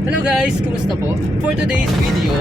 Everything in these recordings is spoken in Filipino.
Hello guys, kumusta po? For today's video,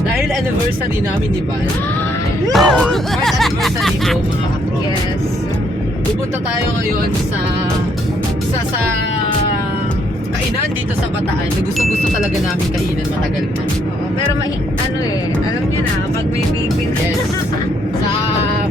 dahil anniversary namin ni Val, first anniversary po mga katro. Yes. Pupunta tayo ngayon sa sa sa kainan dito sa Bataan na gusto-gusto talaga namin kainan matagal na. Oo, pero mahi- ano eh, alam niyo na, pag may baby na. Yes. Sa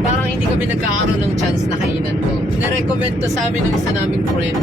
parang hindi kami nagkakaroon ng chance na kainan to. Na-recommend to sa amin ng isa naming friend.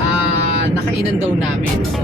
Ah, nakainan daw namin. So,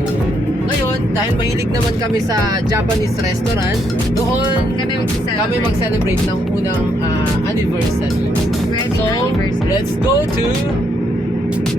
ngayon, dahil mahilig naman kami sa Japanese restaurant, doon Kami mag-celebrate. kami mag-celebrate ng unang ah, anniversary. Wedding So, anniversary. let's go to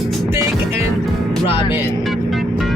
Steak and Ramen.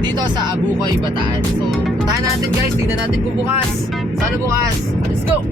Dito sa Abukoy, Bataan. So, puntahan natin guys. Tingnan natin kung bukas. Sana bukas. Let's go!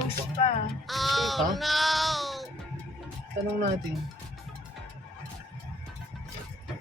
Close pa. Ha? Tanong natin.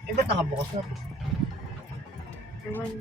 Eh, ba't nakabukas na to? Ewan.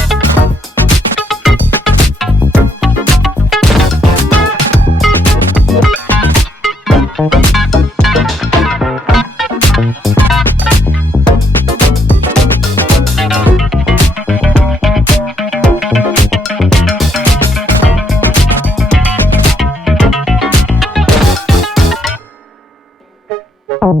Punta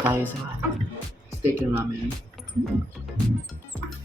tayo sa steak and ramen.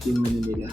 Yung menu nila.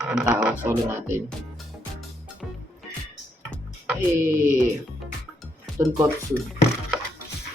Ang tao, solo natin. Eh, tonkotsu.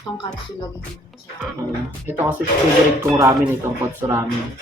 Tongkatsu lagi naman siya. Uh, ito kasi favorite kong ramen itong kotsu ramen.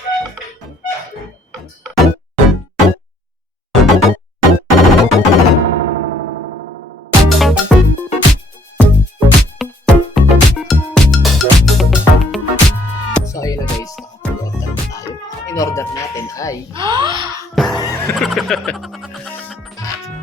So ayun na guys, nakapag-order na tayo. Ang in-order natin ay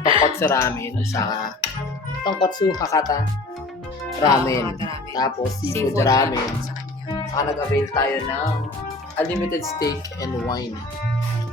tongkotsu ramen sa tongkotsu hakata ramen. Hakata ramen. Tapos seafood, ramen. sa kanya. Saka nag-avail tayo ng unlimited steak and wine.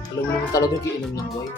Alam mo naman talaga kiinom ng wine.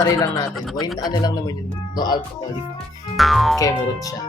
Try lang natin. Wine, ano lang naman yun, no alcoholic. Kemurot siya.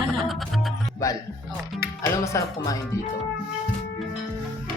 Bal, Oh. ano masarap kumain dito?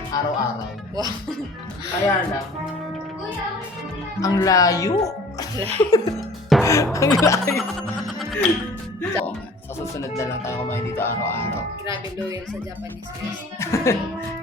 Araw-araw. Wow. Kaya lang, ang layo. ang layo. Oo nga, sa susunod na lang tayo kumain dito araw-araw. Grabe loyal sa Japanese guys.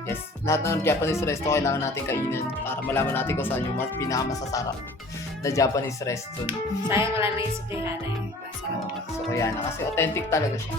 Yes, lahat ng Japanese resto kailangan natin kainin para malaman natin kung saan yung mas pinakamasasarap na Japanese resto. Sayang wala na yung suplihana eh. Masarap. Uh, so kaya na kasi authentic talaga siya.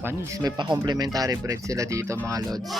Panis, may pa-complimentary bread sila dito mga lods.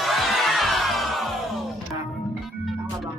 Ang habang.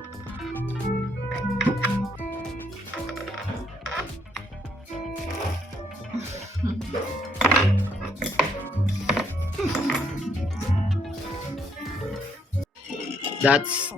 That's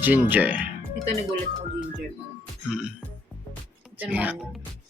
ginger. Ito nagulat ko ginger. Hmm. Ito naman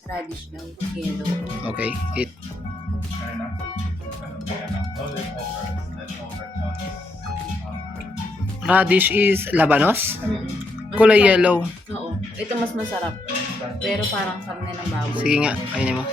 radish daw. Yellow. Okay, eat. Radish is labanos? Kulay yellow. Oo. Ito mas masarap. Pero parang karne ng baboy. Sige nga, kainin mo.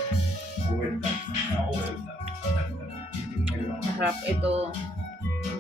Masarap. Ito.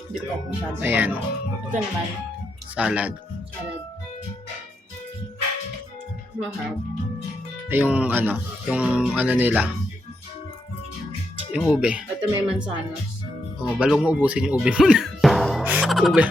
Hindi ko masyado. Ayan, Ito naman. salad. Salad. Wow. Yung ano, yung ano nila. Yung ube. Ito may mansanas. Oh, balong mo ubusin yung ube mo na. ube.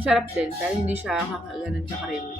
Sarap din, pero hindi siya kakaganan sa creamy.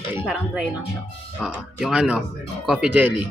Okay. Parang dry lang siya. Oo. Yung ano, coffee jelly.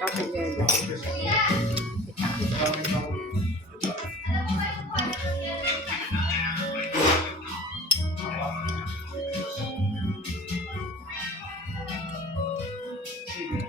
Kapit yelo.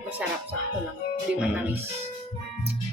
Masarap, sakto lang. Hindi Mm. matamis.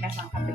Lasang kape.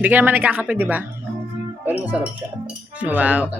Hindi ka naman nagkakape, di ba? Pero masarap siya. Wow.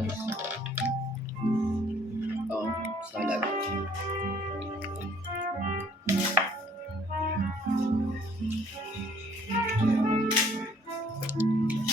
Oo, salad.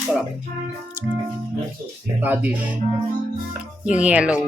Sarap. Radish. Yung yellow.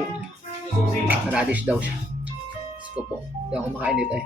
Radish daw siya. Diyos ko po. Hindi ako kumakain nito eh.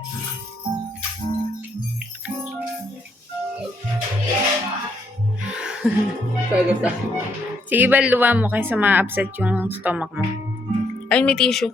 Sige ba, luwa mo kaysa ma-upset yung stomach mo. Ayun, may tissue.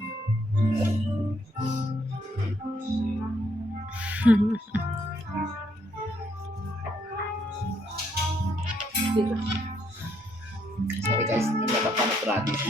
Sorry guys, nagkakapan ng radish.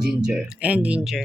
Ginger. And ginger.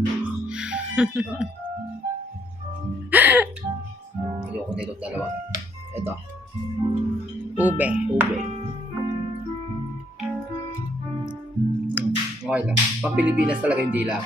Ayoko nito dalawa. Ito, Ube. ube. Hmm, okay lang. Pang Pilipinas talaga yung dila.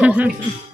Okay.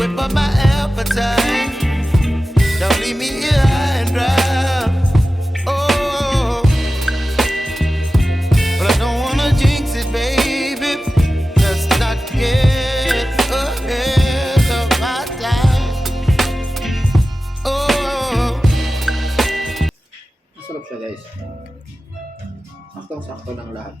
Saktong-sakto ng lahat.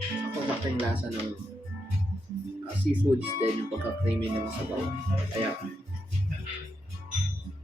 Saktong-sakto yung lasa ng uh, seafoods din yung pagka-creamy ng sabaw. Kaya,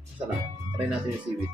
masarap. Try natin yung seaweed.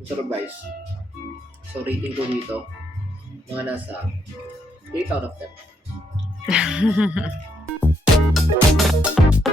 Masarap guys. So rating ko dito, mga nasa 8 out of 10.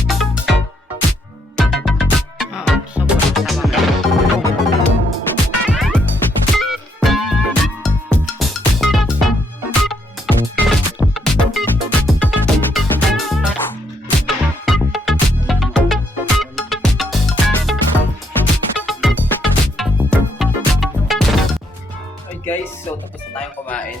guys, so tapos na tayong kumain.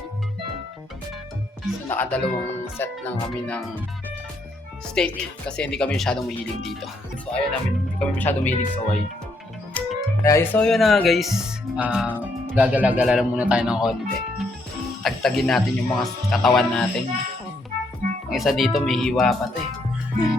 So nakadalawang set lang kami ng steak kasi hindi kami masyadong mahilig dito. So ayaw namin, hindi kami masyadong mahilig sa wine. Kaya so yun na guys, Ah, gagala-gala lang muna tayo ng konti. Tagtagin natin yung mga katawan natin. Ang isa dito may hiwa pa to eh.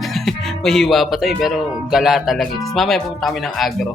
may pa to eh, pero gala talaga. Tapos mamaya pupunta kami ng agro.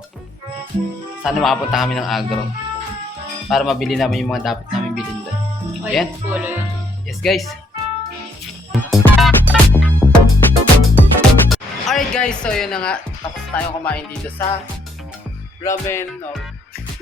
Sana makapunta kami ng agro. Para mabili namin yung mga dapat namin bilhin doon. Ayan. Yes, guys. Alright guys, so yun na nga. Tapos tayo kumain dito sa ramen. No.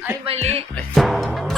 Ay, mali.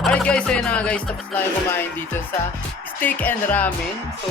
Alright guys, so yun na nga guys. Tapos tayo kumain dito sa steak and ramen. So,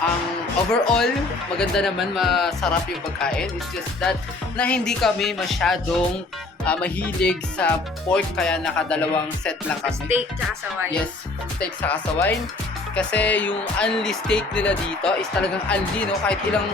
ang overall, maganda naman, masarap yung pagkain. It's just that na hindi kami masyadong ah, mahilig sa pork kaya nakadalawang set lang kami. Steak tsaka sa wine. Yes, steak sa sa wine. Kasi yung unli steak nila dito is talagang unli, no? Kahit ilang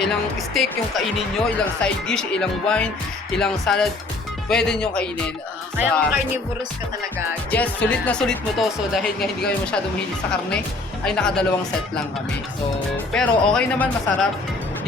ilang steak yung kainin nyo, ilang side dish, ilang wine, ilang salad, pwede nyo kainin. ah, Kaya kung carnivorous ka talaga. Yes, sulit na sulit mo to. So dahil nga hindi kami masyado mahilig sa karne, ay nakadalawang set lang kami. So, pero okay naman, masarap.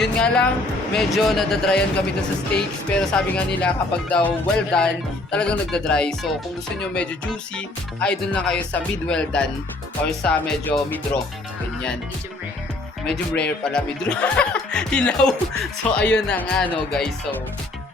Yun nga lang, medyo nadadryan kami dun sa steaks. Pero sabi nga nila, kapag daw well done, talagang nagdadry. So, kung gusto nyo medyo juicy, ay dun lang kayo sa mid well done or sa medyo mid raw. Ganyan. Medium rare. Medyo rare pala, mid raw. Hilaw. So, ayun na nga, no, guys. So,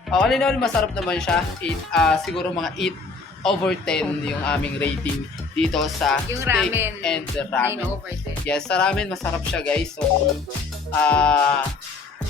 uh, all in all, masarap naman siya. Eight, ah, siguro mga 8 over 10 yung aming rating dito sa Yung steak ramen. and the 9 ramen. over 10. Yes, sa ramen masarap siya guys. So, ah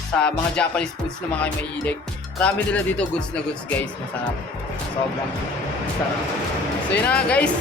sa mga Japanese foods na mga mahilig, ramen nila dito goods na goods guys. Masarap. Sobrang masarap. So yun na guys.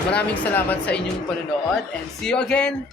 Maraming salamat sa inyong panonood and see you again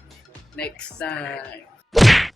next time.